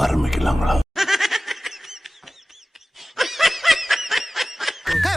ஆரம்பிக்கலாங்களா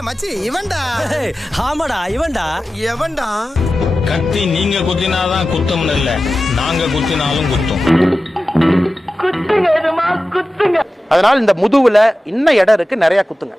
மச்சி இவன்டா. ஆமாடா இவன்டா. எவன்டா? கத்தி நீங்க குத்தினாதான் குத்தம்னு இல்ல. நாங்க குத்தினாலும் குத்தும். அதனால இந்த முதுகுல இன்னும் இடம் இருக்கு நிறைய குத்துங்க.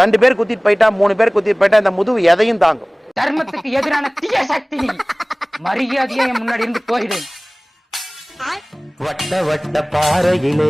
ரெண்டு பேர் குத்திட்டு போயிட்டா மூணு பேர் குத்திட்டு போயிட்டா இந்த முதுகு எதையும் தாங்கும். தர்மத்துக்கு எதிரான தீய சக்தி மரியாதையா முன்னாடி இருந்து போயிடு. வட்ட வட்ட பாறையிலே.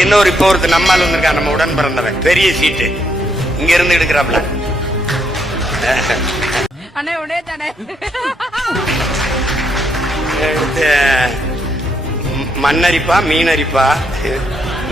இன்னொரு இப்போ ஒருத்தர் நம்மால் வந்திருக்கா நம்ம உடன் பிறந்தவன். பெரிய சீட்டு. இங்க இருந்து எடுக்கிறாப்ல. அண்ணே உடனே தானே. மண்ணரிப்பா மீனரிப்பா.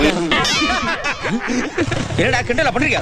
என்னடா கிண்டல பண்றீங்க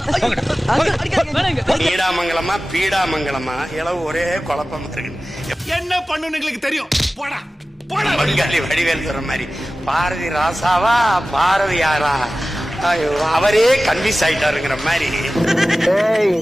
நீடாமங்கலமா பீடாமங்கலமா இளவு ஒரே குழப்பமா இருக்கு என்ன பண்ணுன்னு எங்களுக்கு தெரியும். போடா பங்காளி வடிவேல் சொல்ற மாதிரி பாரதி ராசாவா? பாரதி யாரா? ஐயோ, அவரே கன்வின்ஸ் ஆயிட்டாருங்கிற மாதிரி. ஏய்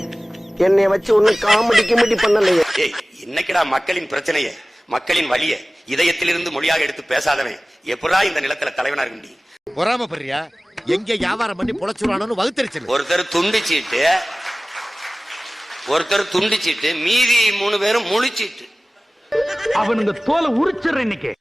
என்னைய வச்சு ஒண்ணு காமெடி கிமெடி பண்ணலையே. ஏய் இன்னைக்குடா மக்களின் பிரச்சனைய மக்களின் வலிய இதயத்திலிருந்து மொழியாக எடுத்து பேசாதவன். எப்படா இந்த நிலத்துல தலைவனா இருக்க முடியும்? பொறாமப்படுறியா? எங்க வியாபாரம் பண்ணி பொழைச்சுறானு வகுத்தறிச்சல் ஒருத்தர் துண்டு சீட்டு ஒருத்தர் துண்டு சீட்டு மீதி மூணு பேரும் முழு சீட்டு அவனுங்க தோலை உரிச்சிடுற இன்னைக்கு.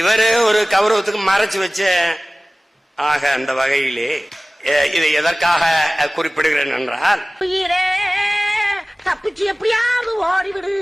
இவரு ஒரு கௌரவத்துக்கு மறைச்சு வச்ச ஆக அந்த வகையிலே இதை எதற்காக குறிப்பிடுகிறேன் என்றால் தப்பிச்சு எப்படியாவது ஓடிவிடு.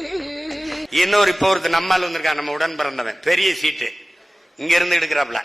இன்னொரு இப்போ ஒருத்தர் நம்மால் வந்திருக்கான் நம்ம உடன் பிறந்தவன் பெரிய சீட்டு. இங்க இருந்து எடுக்கிறாப்ல.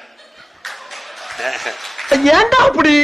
ஏன்டா அப்படி?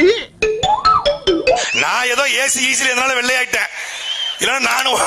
நான் ஏதோ ஏசி ஈஸில எதனால வெள்ளையாயிட்டேன். இல்லைன்னா நானும்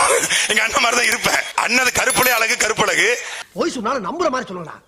எங்க அண்ணன் மாதிரி தான் இருப்பேன் அண்ணது கருப்பழகு அழகு கருப்பழகு. போய் சொன்னாலும் நம்புற மாதிரி சொல்லலாம்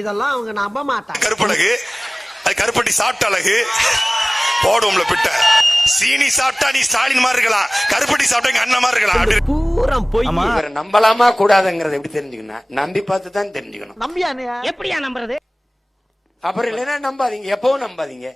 இதெல்லாம் அவங்க நம்ப மாட்டாங்க கருப்பழகு. அது கருப்பட்டி சாப்பிட்ட அழகு. போடுவோம்ல பிட்ட. சீனி சாப்பிட்டா நீ ஸ்டாலின் மாதிரி இருக்கலாம். கருப்பட்டி சாப்பிட்டா எங்க அண்ணன் மாதிரி இருக்கலாம். அப்படி பூரா போய். இவரை நம்பலாமா கூடாதுங்கிறத எப்படி தெரிஞ்சுக்கணும்? நம்பி பார்த்து தான் தெரிஞ்சுக்கணும் நம்பியானே எப்படியா நம்புறது? அப்புறம் இல்லைன்னா நம்பாதீங்க. எப்பவும் நம்பாதீங்க.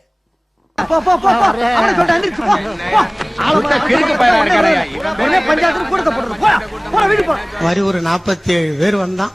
மாதிரி ஒரு நாற்பத்தி ஏழு பேர் வந்தான்.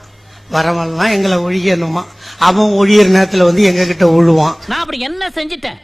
வரவெல்லாம் எங்களை ஒழியணுமா அவன் ஒழியிற நேரத்துல வந்து எங்க கிட்ட ஒழுவான். நான் அப்படி என்ன செஞ்சிட்டேன்?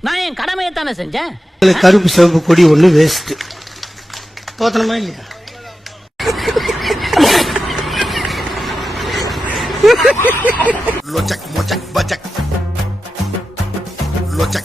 நான் என் கடமையை தானே செஞ்சேன்? எங்களுக்கு கருப்பு சிவப்பு கொடி ஒண்ணு வேஸ்ட் தோத்தனமா இல்லையா? Locek, mocek, bacek. Locek,